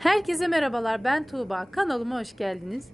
Herkese merhabalar ben Tuğba kanalıma hoş geldiniz.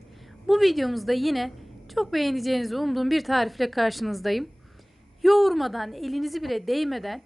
Bu videomuzda yine çok beğeneceğinizi umduğum bir tarifle karşınızdayım. Yoğurmadan elinizi bile değmeden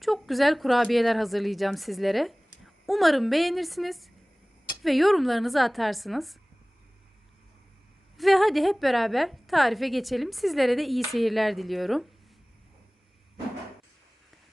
çok güzel kurabiyeler hazırlayacağım sizlere. Umarım beğenirsiniz ve yorumlarınızı atarsınız. Ve hadi hep beraber tarife geçelim. Sizlere de iyi seyirler diliyorum.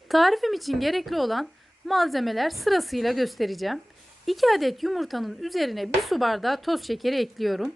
Tarifim için gerekli olan malzemeler sırasıyla göstereceğim. 2 adet yumurtanın üzerine 1 su bardağı toz şekeri ekliyorum.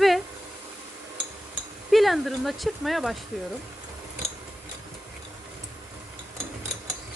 Ve blenderımla çırpmaya başlıyorum.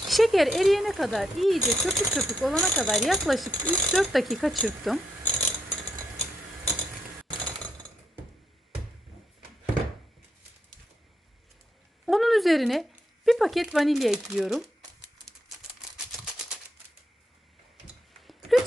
Şeker eriyene kadar iyice köpük köpük olana kadar yaklaşık 3-4 dakika çırptım. Onun üzerine bir paket vanilya ekliyorum.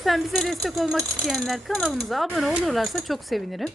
Lütfen bize destek olmak isteyenler kanalımıza abone olurlarsa çok sevinirim.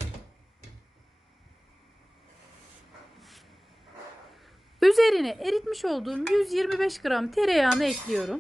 Üzerine eritmiş olduğum 125 gram tereyağını ekliyorum.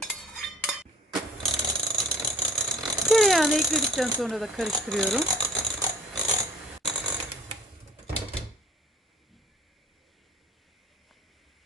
Tereyağını ekledikten sonra da karıştırıyorum.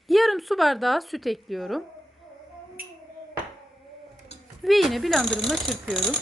Yarım su bardağı süt ekliyorum. Ve yine blenderımla çırpıyorum.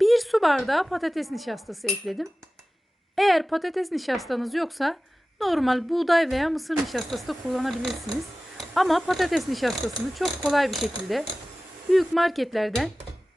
Bir su bardağı patates nişastası ekledim. Eğer patates nişastanız yoksa normal buğday veya mısır nişastası da kullanabilirsiniz. Ama patates nişastasını çok kolay bir şekilde büyük marketlerden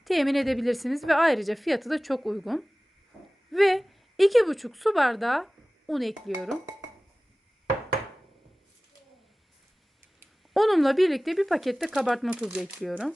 temin edebilirsiniz ve ayrıca fiyatı da çok uygun. Ve 2,5 su bardağı un ekliyorum. Onunla birlikte bir pakette kabartma tozu ekliyorum.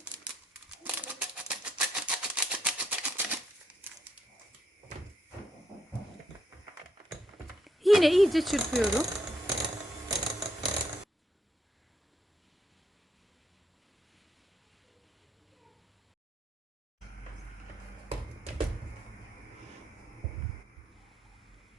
Yine iyice çırpıyorum.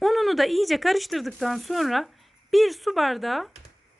Ununu da iyice karıştırdıktan sonra bir su bardağı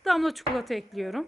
damla çikolata ekliyorum.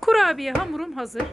Kurabiye hamurum hazır.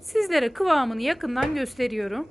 Sizlere kıvamını yakından gösteriyorum.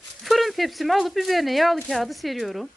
Fırın tepsimi alıp üzerine yağlı kağıdı seriyorum.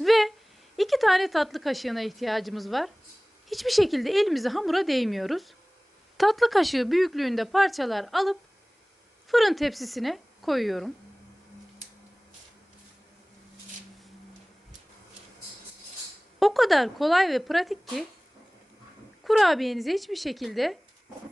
Ve iki tane tatlı kaşığına ihtiyacımız var. Hiçbir şekilde elimizi hamura değmiyoruz. Tatlı kaşığı büyüklüğünde parçalar alıp fırın tepsisine koyuyorum. O kadar kolay ve pratik ki kurabiyenize hiçbir şekilde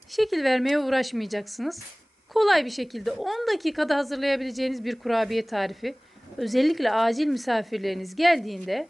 şekil vermeye uğraşmayacaksınız. Kolay bir şekilde 10 dakikada hazırlayabileceğiniz bir kurabiye tarifi. Özellikle acil misafirleriniz geldiğinde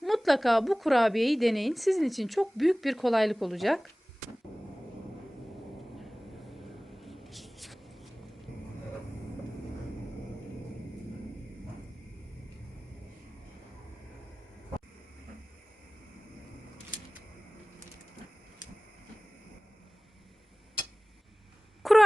mutlaka bu kurabiyeyi deneyin. Sizin için çok büyük bir kolaylık olacak.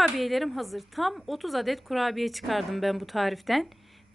Kurabiyelerim hazır. Tam 30 adet kurabiye çıkardım ben bu tariften.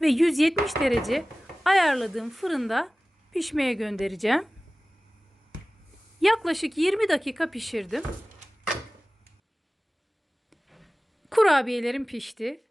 Ve 170 derece ayarladığım fırında pişmeye göndereceğim. Yaklaşık 20 dakika pişirdim. Kurabiyelerim pişti.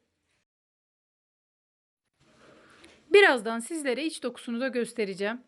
Birazdan sizlere iç dokusunu da göstereceğim.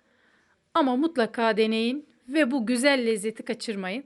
Ama mutlaka deneyin ve bu güzel lezzeti kaçırmayın.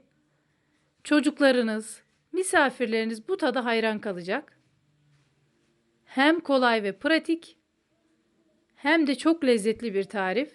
Çocuklarınız, misafirleriniz bu tada hayran kalacak. Hem kolay ve pratik hem de çok lezzetli bir tarif.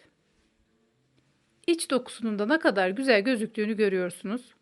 İç dokusunun da ne kadar güzel gözüktüğünü görüyorsunuz.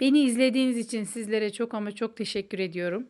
Beni izlediğiniz için sizlere çok ama çok teşekkür ediyorum.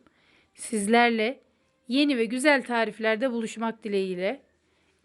Sizlerle yeni ve güzel tariflerde buluşmak dileğiyle.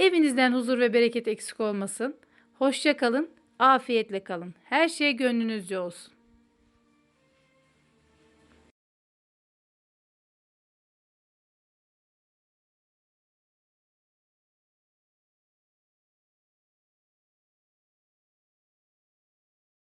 Evinizden huzur ve bereket eksik olmasın. Hoşça kalın, afiyetle kalın. Her şey gönlünüzce olsun.